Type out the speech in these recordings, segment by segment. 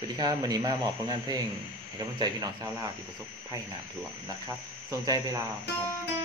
สวัสดีครับวันนี้มาหมอบผลงานเพลงให้กำลังใจพี่น้องชาวลาวที่ประสบภัยน้ำท่วมนะครับส่งใจไปลาวครับ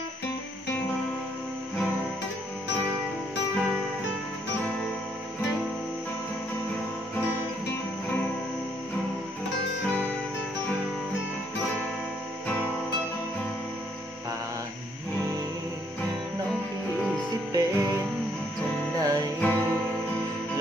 เป็นจังใด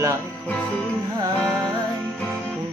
หลายคนสูญหาย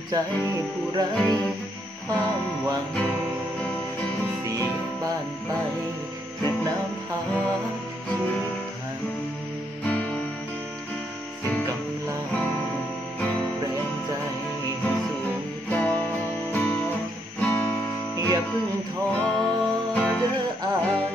ใจผู้ไรความหวัง เสียบ้านไปถูกน้ำพาทุกทันสิ่งกำลังแรงใจสู้ต่อ อย่าเพึ่งท้อเด้ออาย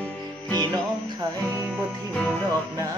พี่น้องไทยบ่ทิ้งดอกนา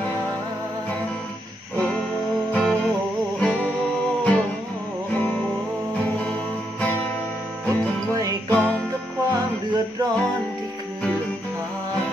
ดือดร้อนที่เคลื่อนผ่า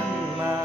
นมา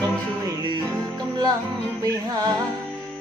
ต้องช่วยเหลือกำลังไปหา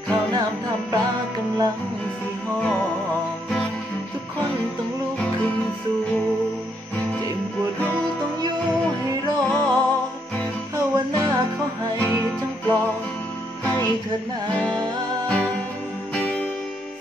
ข้าวน้ำทำปลากำลังสิหอทุกคนต้องลุกขึ้นสู้เจ็บปวดรู้ต้องอยู่ให้รอดภาวนาเขอให้จังปลอดให้เถิดนา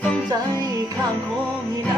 สนใจข้ามโค้งให้น้ำ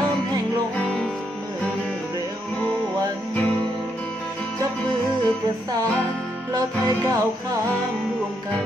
บมือประสานแล้วไทยก้าวข้ามร่วมกัน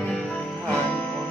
ผ่านคน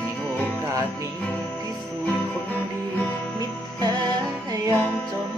ในโอกาสนี้พิสูจน์คนดี มิตรแท้ยามจน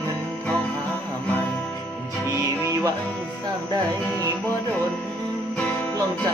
เงินทองหาใหม่เป็นชีวิไว้สร้างได้บ่ดนลองใจ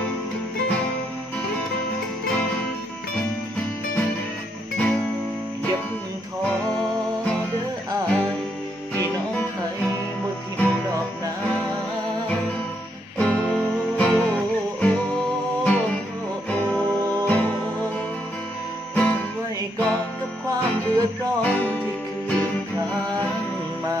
ความเดือดร้อนที่คืนครั้งมา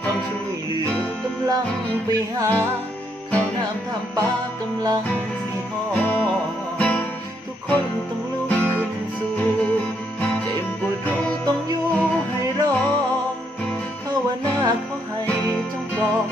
ความช่วยเหลือกำลังไปหาข้าวน้ำทำปลากำลังสิหอทุกคนต้องลุกขึ้นสู้เจ็บปวดรู้ต้องอยู่ให้รอภาวนาขอให้จงปลอด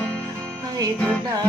ให้เถิดนา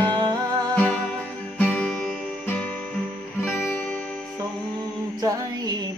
ใจ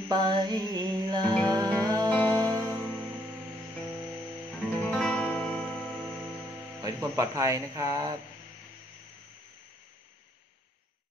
ไปแล้วขอให้ทุกคนปลอดภัยนะครับ